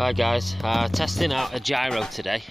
Hi guys, uh, testing out a gyro today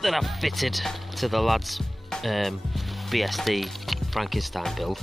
that I've fitted to the lads um, BSD Frankenstein build.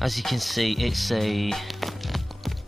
As you can see it's a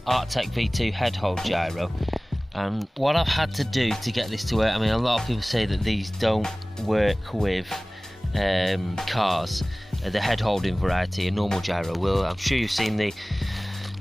ArtTech V2 head hold gyro and what I've had to do to get this to work, I mean a lot of people say that these don't work with um, cars, uh, the head holding variety, a normal gyro will. I'm sure you've seen the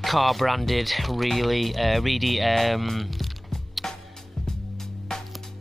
car branded really uh, really um,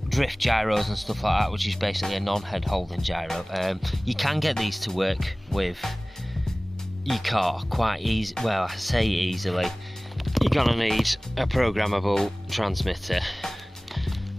drift gyros and stuff like that which is basically a non-head holding gyro. Um, you can get these to work with your car quite easy well I say easily. You're gonna need a programmable transmitter.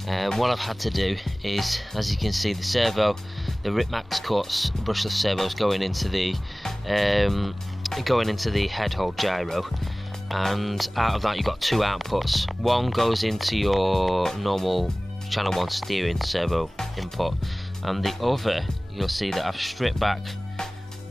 Um, what I've had to do is as you can see the servo the Ripmax cuts brushless servos going into the um, going into the head hold gyro and out of that you've got two outputs. One goes into your normal channel 1 steering servo input and the other you'll see that I've stripped back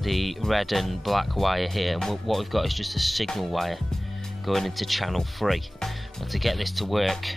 the red and black wire here and what we've got is just a signal wire going into channel 3 and to get this to work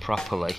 properly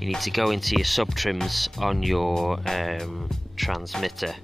you need to go into your sub trims on your um, transmitter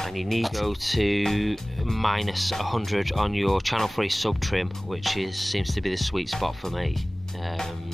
and you need to go to minus 100 on your channel 3 sub trim which is seems to be the sweet spot for me. Um,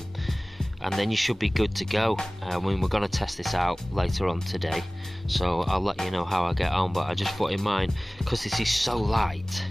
and then you should be good to go. Uh, I mean, we're going to test this out later on today so I'll let you know how I get on but I just thought in mind because this is so light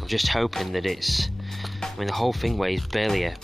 I'm just hoping that it's I mean the whole thing weighs barely a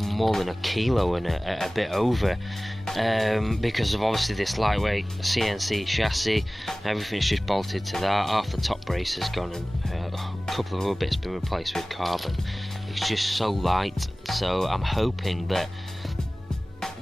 more than a kilo and a, a bit over. Um, because of obviously this lightweight CNC chassis everything's just bolted to that. Half the top brace has gone and uh, a couple of other bits been replaced with carbon. It's just so light. So I'm hoping that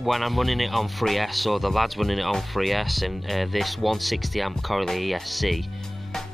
when I'm running it on 3S or the lads running it on 3S and uh, this 160 amp Corley ESC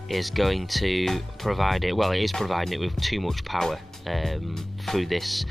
is going to provide it well it is providing it with too much power um, through this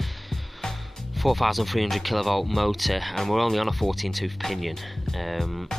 4300 kilovolt motor and we're only on a 14 tooth pinion um,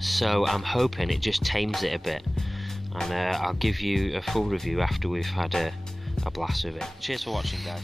so I'm hoping it just tames it a bit and uh, I'll give you a full review after we've had a, a blast with it. Cheers for watching guys.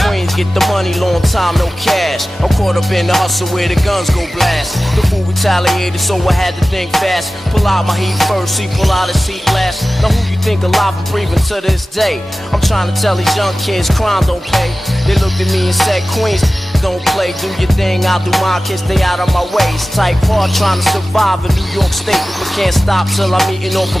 Get the money, long time, no cash. I'm caught up in the hustle where the guns go blast. The fool retaliated, so I had to think fast. Pull out my heat first, he pull out his seat last. Now who you think alive and breathing to this day? I'm trying to tell these young kids crime don't pay. They looked at me and said, Queens, don't play, do your thing, I'll do my kids, stay out of my way. It's tight hard trying to survive in New York State, but can't stop till I'm eating off a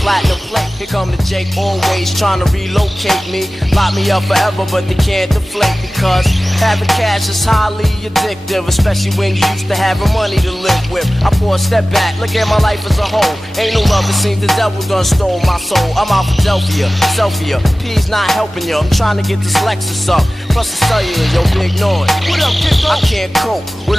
platinum plate. Here come the Jake, always trying to relocate me. Lock me up forever, but they can't deflate because having cash is highly addictive, especially when you used to having money to live with. I pour a step back, look at my life as a whole. Ain't no love, it seems the devil done stole my soul. I'm out Philadelphia, Selfia, P's not helping you. I'm trying to get this Lexus up. Plus the cellular, yo, big noise. What up, I can't cope with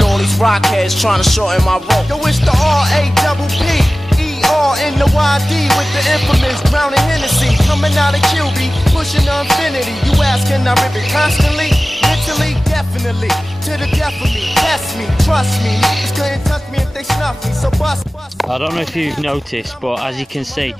all these rockheads trying to shorten my rope. Yo, it's the R A double P. E R in the YD with the infamous Brown and Hennessy coming out of QB, pushing the infinity. You ask, can I rip it constantly? Mentally, definitely. To the death of me, test me, trust me. Niggas couldn't touch me if they snuff me, so bust. I don't know if you've noticed, but as you can see,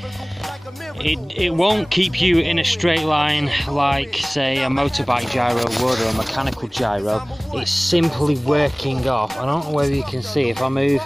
it, it won't keep you in a straight line like say a motorbike gyro would or a mechanical gyro. It's simply working off. I don't know whether you can see if I move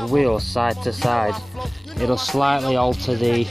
the wheel side to side it'll slightly alter the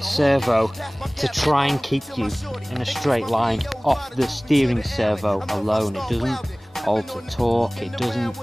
servo to try and keep you in a straight line off the steering servo alone. It doesn't alter torque it doesn't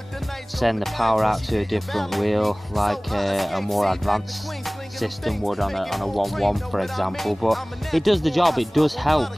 send the power out to a different wheel like a, a more advanced system would on a, on a 1-1 for example but it does the job it does help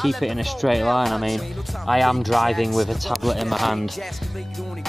keep it in a straight line. I mean I am driving with a tablet in my hand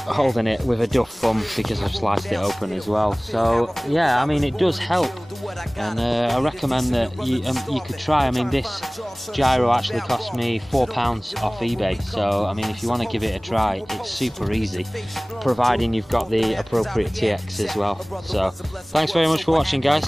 holding it with a duff thumb because I've sliced it open as well. So yeah I mean it does help. And uh, I recommend that you, um, you could try. I mean this gyro actually cost me four pounds off eBay. So I mean if you want to give it a try it's super easy providing you've got the appropriate TX as well. So thanks very much for watching guys.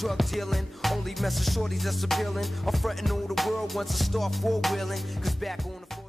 Drug dealing, only mess with shorties that's appealing. I'm fronting all the world once I start four wheeling. Cause back on the